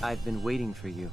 I've been waiting for you.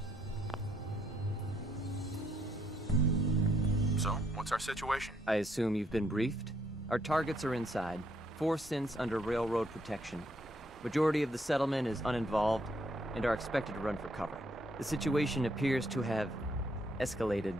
So, what's our situation? I assume you've been briefed? Our targets are inside. Four synths under railroad protection. Majority of the settlement is uninvolved and are expected to run for cover. The situation appears to have escalated.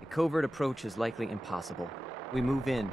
A covert approach is likely impossible. We move in,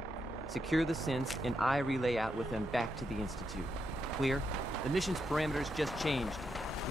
secure the synths, and I relay out with them back to the Institute. Clear? The mission's parameters just changed.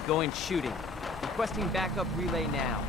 Going shooting. Requesting backup relay now.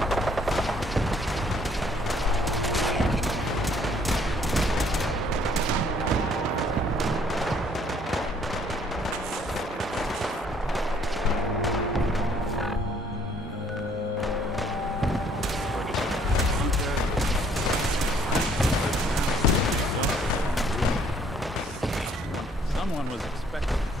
Someone was expecting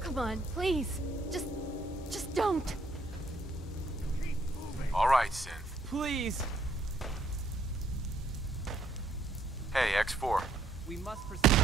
Come on, please. Just... just don't. All right, Synth. Please! Hey, X4. We must proceed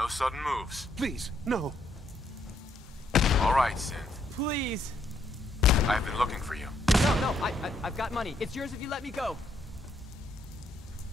No sudden moves. Please, no. All right, Synth. Please! I've been looking for you. No, no, I, I, I've got money. It's yours if you let me go.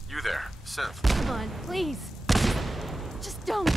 You there, Synth. Come on, please. Just don't.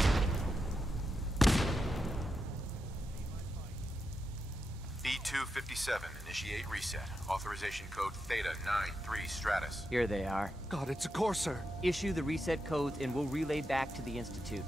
B257, initiate reset. Authorization code Theta 93 Stratus. Here they are. God, it's a Courser. Issue the reset codes and we'll relay back to the Institute.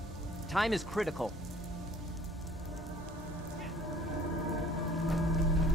Time is critical.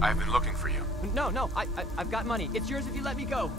I've been looking for you. No, no, I, I, I've got money. It's yours if you let me go.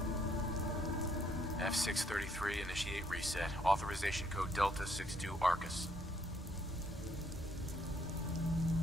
F633, initiate reset. Authorization code Delta 62 Arcus.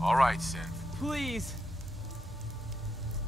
All right, Synth. Please!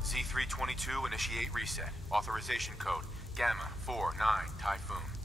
Z322, initiate reset. Authorization code Gamma 49 Typhoon.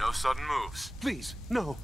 No sudden moves. Please, no.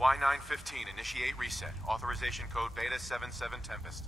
Y915, initiate reset. Authorization code Beta 77 Tempest.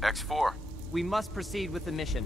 X4. We must proceed with the mission.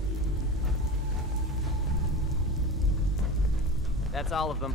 That's all of them.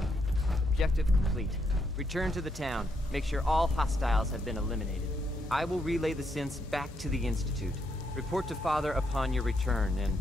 Objective complete. Return to the town. Make sure all hostiles have been eliminated. I will relay the synths back to the Institute. Report to Father upon your return, and...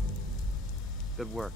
Good work.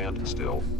Stand still.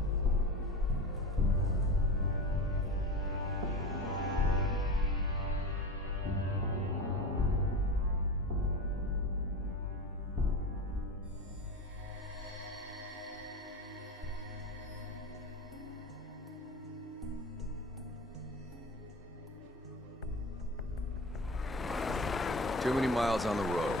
Too many miles on the road.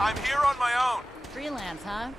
I'm here on my own. Freelance, huh?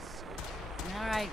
All right.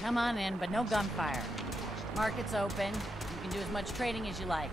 Come on in, but no gunfire. Market's open. You can do as much trading as you like.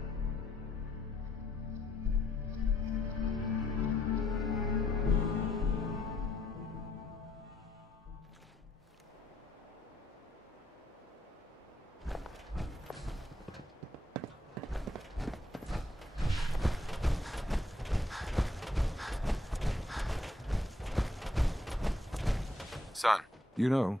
Son, You know,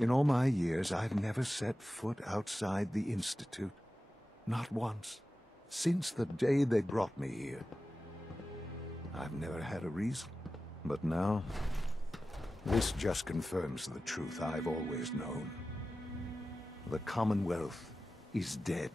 in all my years, I've never set foot outside the Institute. Not once. Since the day they brought me here. I've never had a reason. But now, this just confirms the truth I've always known. The Commonwealth is dead.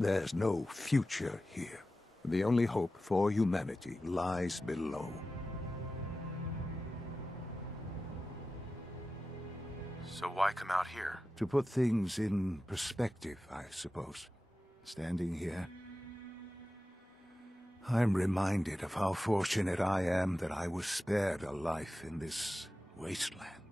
There's no future here. The only hope for humanity lies below. So why come out here? To put things in perspective, I suppose. Standing here, I'm reminded of how fortunate I am that I was spared a life in this wasteland.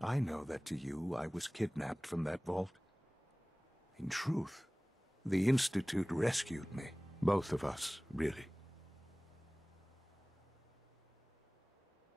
I know that to you, I was kidnapped from that vault. In truth, the Institute rescued me. Both of us, really.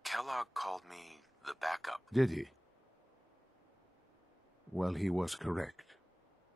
Kellogg called me the backup. Did he? Well, he was correct.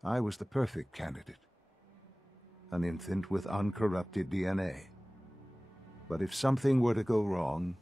I was the perfect candidate. An infant with uncorrupted DNA. But if something were to go wrong,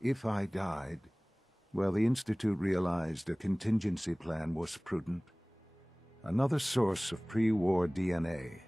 if I died, well, the Institute realized a contingency plan was prudent. Another source of pre-war DNA,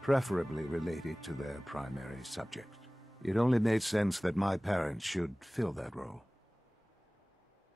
preferably related to their primary subject. It only made sense that my parents should fill that role.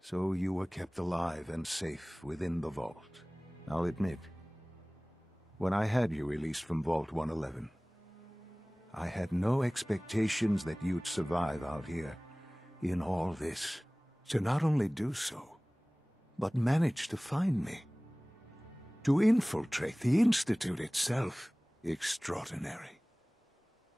So you were kept alive and safe within the vault. I'll admit, when I had you released from Vault 111, I had no expectations that you'd survive out here in all this. To not only do so, but manage to find me. To infiltrate the Institute itself. Extraordinary.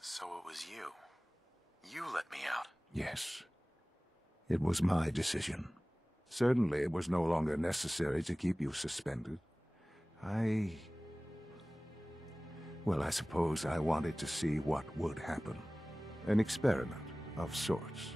So it was you. You let me out. Yes. It was my decision. Certainly it was no longer necessary to keep you suspended. I... Well, I suppose I wanted to see what would happen. An experiment of sorts.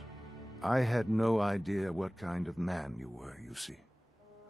I had no idea what kind of man you were, you see.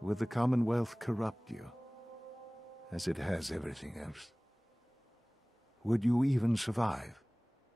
Would the Commonwealth corrupt you? As it has everything else? Would you even survive?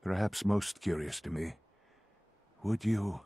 Perhaps most curious to me, would you,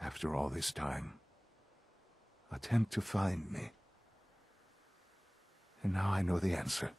after all this time, attempt to find me? And now I know the answer.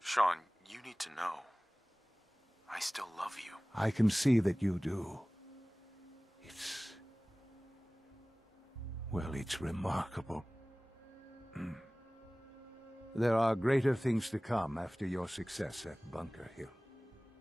Shaun, you need to know. I still love you. I can see that you do. It's... Well, it's remarkable. Hmm. There are greater things to come after your success at Bunker Hill.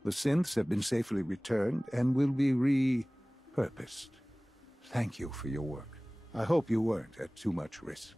The synths have been safely returned and will be repurposed. Thank you for your work. I hope you weren't at too much risk.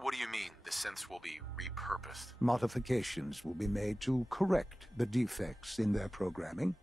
What do you mean, the synths will be repurposed? Modifications will be made to correct the defects in their programming,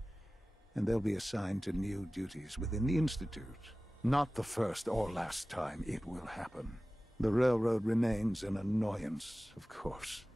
and they'll be assigned to new duties within the Institute. Not the first or last time it will happen. The Railroad remains an annoyance, of course,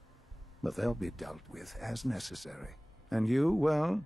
but they'll be dealt with as necessary. And you, well,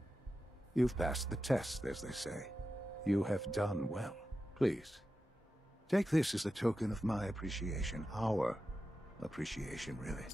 you've passed the test, as they say. You have done well. Please, take this as a token of my appreciation, our appreciation, really.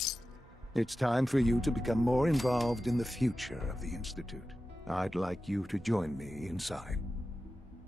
It's time for you to become more involved in the future of the Institute. I'd like you to join me inside.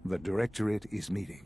The Directorate is meeting,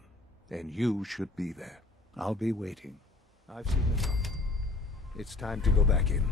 and you should be there. I'll be waiting. I've seen enough. It's time to go back in.